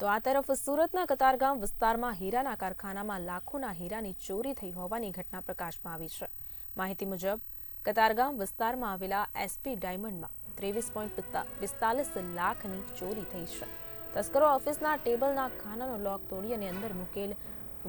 તો આ તરફ સુરતના કતારગામ વિસ્તારમાં હીરાના કારખાનામાં લાખોના હીરાની ચોરી થઈ હોવાની ઘટના પ્રકાશમાં આવી છે. માહિતી મુજબ, કતારગામ વિસ્તારમાં આવેલા એસપી ડાયમંડમાં ત્રેવીસ પોઈન્ટ પિસ્તાલીસ લાખની ચોરી થઈ છે. તસ્કરો ઓફિસના ટેબલના ખાનાનો લોક તોડી અને અંદર મૂકેલ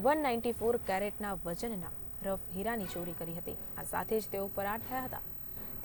વન નાઇન્ટી ફોર કેરેટના વજનના રફ હીરાની ચોરી કરી હતી. આ સાથે જ તેઓ ફરાર થયા હતા.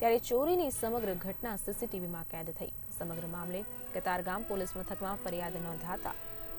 ત્યારે ચોરીની સમગ્ર ઘટના સીસીટીવીમાં કેદ થઈ. સમગ્ર મામલે કતારગામ પોલીસ મથકમાં ફરિયાદ નોંધાતા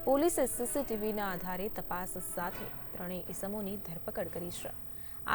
પોલીસે સીસીટીવીના આધારે તપાસ સાથે ત્રણેય ઇસમોની ધરપકડ કરી છે.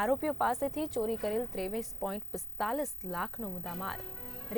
આરોપીઓ પાસેથી ચોરી કરેલ ત્રેવીસ પોઈન્ટ પિસ્તાલીસ લાખનો મુદ્દામાલ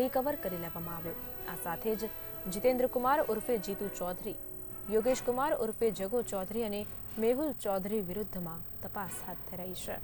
રિકવર કરી લેવામાં આવ્યો. આ સાથે જ જીતેન્દ્ર કુમાર ઉર્ફે જીતુ ચૌધરી, યોગેશ કુમાર ઉર્ફે જગો ચૌધરી અને મેહુલ ચૌધરી વિરુદ્ધમાં તપાસ હાથ ધરાઈ છે.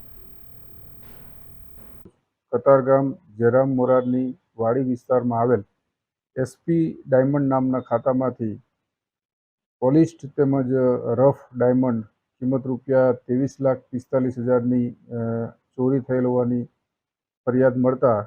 કતારગામ જયરામ મોરારની વાડી વિસ્તારમાં આવેલ એસપી ડાયમંડ નામના ખાતામાંથી પોલિસ્ટ તેમજ રફ ડાયમંડ કિંમત રૂપિયા ત્રેવીસ લાખ પિસ્તાલીસ હજારની ચોરી થયેલ હોવાની ફરિયાદ મળતા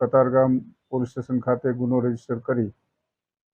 કતારગામ પોલીસ સ્ટેશન ખાતે ગુનો રજિસ્ટર કરી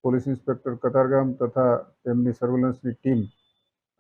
પોલીસ ઇન્સ્પેક્ટર કતારગામ તથા તેમની સર્વેલન્સની ટીમ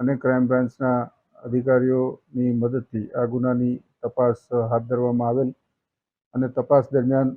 અને ક્રાઇમ બ્રાન્ચના અધિકારીઓની મદદથી આ ગુનાની તપાસ હાથ ધરવામાં આવેલ. અને તપાસ દરમિયાન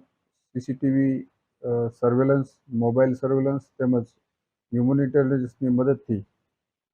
સીસીટીવી સર્વેલન્સ મોબાઈલ સર્વેલન્સ તેમજ હ્યુમન ઇન્ટેલિજન્સની મદદથી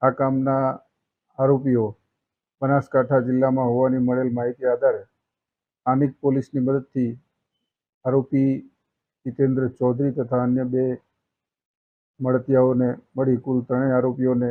આ કામના આરોપીઓ બનાસકાંઠા જિલ્લામાં હોવાની મળેલ માહિતી આધારે સ્થાનિક પોલીસની મદદથી આરોપી જીતેન્દ્ર ચૌધરી તથા અન્ય બે મળતિયાઓને મળી કુલ ત્રણેય આરોપીઓને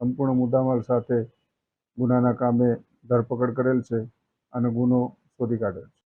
સંપૂર્ણ મુદ્દામાલ સાથે ગુનાના કામે ધરપકડ કરેલ છે અને ગુનો શોધી કાઢેલ છે.